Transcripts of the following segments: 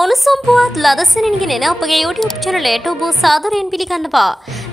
උණුසුම් පුවත් ලදසනින්ගෙන එන අපගේ YouTube චැනලයට ඔබ සාදරයෙන් පිළිගන්නවා.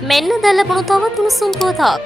මෙන්න දැල්ලපුණු තවත් උණුසුම් පුවතක්.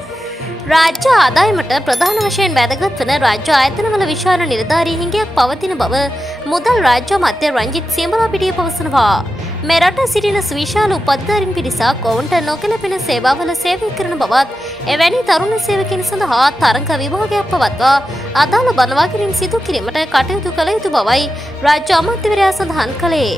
රාජ්‍ය ආදායමට ප්‍රධාන වශයෙන් වැදගත් වන රාජ්‍ය ආයතනවල විශාල නිලධාරී හිඟයක් පවතින බව මුදල් රාජ්‍ය අමාත්‍ය රංජිත් සියඹලාපිටිය පවසනවා. මෙරට සිටින සුවිශාල උපධාරින් පිරිසක් ඔවුන්ට නොකැලපෙන සේවාවල සේවය කරන බවත් එවැනි තරුණ සේවකින් සඳහා තරඟ විභාගයක් පවත්වා අදාළ බනවාකිරින් සිදු කිරීමට කටයුතු කළ යුතු බවයි රාජ්‍ය අමාත්‍යවරයා සඳහන් කළේ.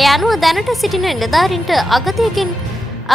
ඒ අනුව දැනට සිටින නිලධාරීන්ට අගතියකින්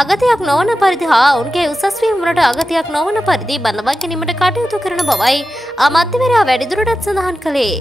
අගතයක් නොවන පරිදි හා ඔවුන්ගේ උසස් වීමට අගතයක් නොවන පරිදි බඳවා ගැනීමට කටයුතු කරන බවයි අමාත්‍යවරයා වැඩිදුරටත් සඳහන් කළේ.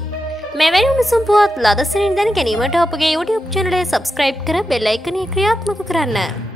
මෙවැනි උණුසුම් පුවත් ලදසනින් දැන ගැනීමට අපගේ YouTube චැනලය සබස්ක්‍රයිබ් කර බෙල් අයිකනය ක්‍රියාත්මක කරන්න.